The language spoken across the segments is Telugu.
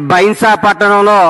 బైన్సా పట్టణంలో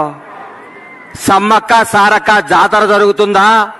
సమ్మక్క సారక్క జాతర జరుగుతుందా?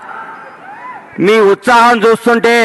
మీ ఉత్సాహం చూస్తుంటే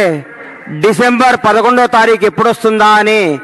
డిసెంబర్ పదకొండో తారీఖు ఎప్పుడొస్తుందా అని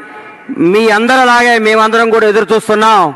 మీ అందరిలాగే మేమందరం కూడా ఎదురు చూస్తున్నాం.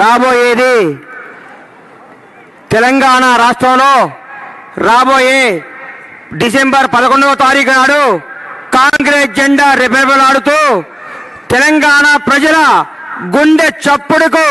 రాబోయేది తెలంగాణ రాష్ట్రంలో రాబోయే డిసెంబర్ పదకొండవ తారీఖు నాడు కాంగ్రెస్ జెండా రెపెరబలాడుతూ తెలంగాణ ప్రజల గుండె చప్పుడుకు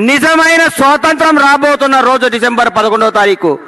నిజమైన స్వాతంత్రం రాబోతున్న రోజు డిసెంబర్ పదకొండవ తారీఖు.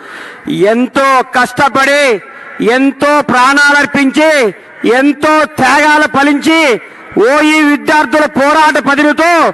ఎంతో కష్టపడి ఎంతో ప్రాణాలర్పించి ఎంతో త్యాగాలు ఫలించి ఓయి విద్యార్థుల పోరాట పదిరుతో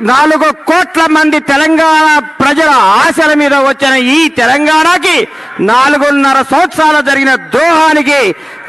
నాలుగు కోట్ల మంది తెలంగాణ ప్రజల ఆశల మీద వచ్చిన ఈ తెలంగాణకి నాలుగున్నర సంవత్సరాలు జరిగిన ద్రోహానికి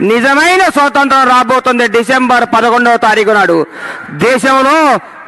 నిజమైన స్వాతంత్రం రాబోతుంది డిసెంబర్ పదకొండవ తారీఖు నాడు. దేశంలో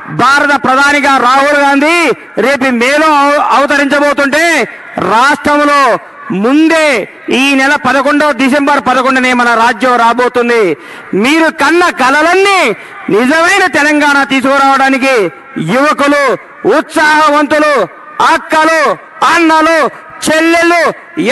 భారత ప్రధానిగా రాహుల్ గాంధీ రేపు మేలో అవ- అవతరించబోతుంటే రాష్ట్రంలో ముందే ఈ నెల పదకొండవ డిసెంబర్ పదకొండునే మన రాజ్యం రాబోతుంది. మీరు కన్న కలలన్నీ నిజమైన తెలంగాణ తీసుకురావడానికి యువకులు ఉత్సాహవంతులు అక్కలు అన్నలు చెల్లెళ్ళు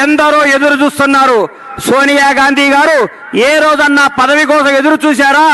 ఎందరో ఎదురు చూస్తున్నారు. సోనియా గాంధీ గారు ఏ రోజన్నా పదవి కోసం ఎదురు చూశారా?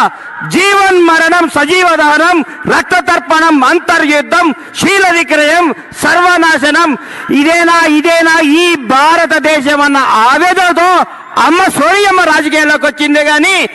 జీవన్ మరణం సజీవ దహనం రక్త తర్పణం అంతర్యుద్ధం శీల విక్రయం సర్వనాశనం. ఇదేనా ఇదేనా ఈ భారతదేశం అన్న ఆవేదనతో అమ్మ సోనియమ్మ రాజకీయాల్లోకి వచ్చింది కానీ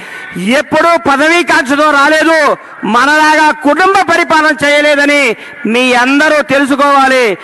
ఎప్పుడూ పదవీ కాంక్షతో రాలేదు. మనలాగా కుటుంబ పరిపాలన చేయలేదని మీ అందరూ తెలుసుకోవాలి.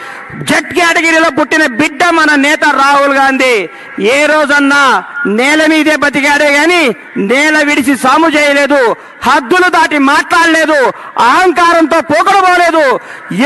జట్ కేటగిరీలో పుట్టిన బిడ్డ మన నేత రాహుల్ గాంధీ. ఏ రోజన్నా నేల మీదే బతికాడే గాని నేల విడిచి సాము చేయలేదు. హద్దులు దాటి మాట్లాడలేదు. అహంకారంతో పోకడబోలేదు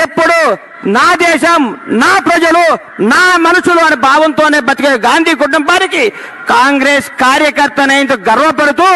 ఎప్పుడు నా దేశం నా ప్రజలు నా మనుషులు అనే భావంతోనే బతికే గాంధీ కుటుంబానికి కాంగ్రెస్ కార్యకర్తనేందుకు గర్వపడుతూ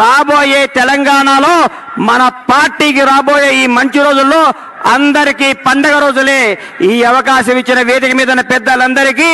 రాబోయే తెలంగాణలో మన పార్టీకి రాబోయే ఈ మంచి రోజుల్లో అందరికీ పండగ రోజులే. ఈ అవకాశం ఇచ్చిన వేదిక మీద పెద్దలందరికీ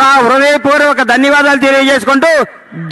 నా హృదయపూర్వక ధన్యవాదాలు తెలియజేసుకుంటూ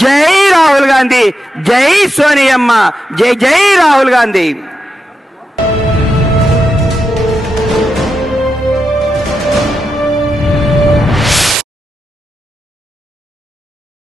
జై రాహుల్ గాంధీ జై సోనియమ్మ జై జై రాహుల్ గాంధీ.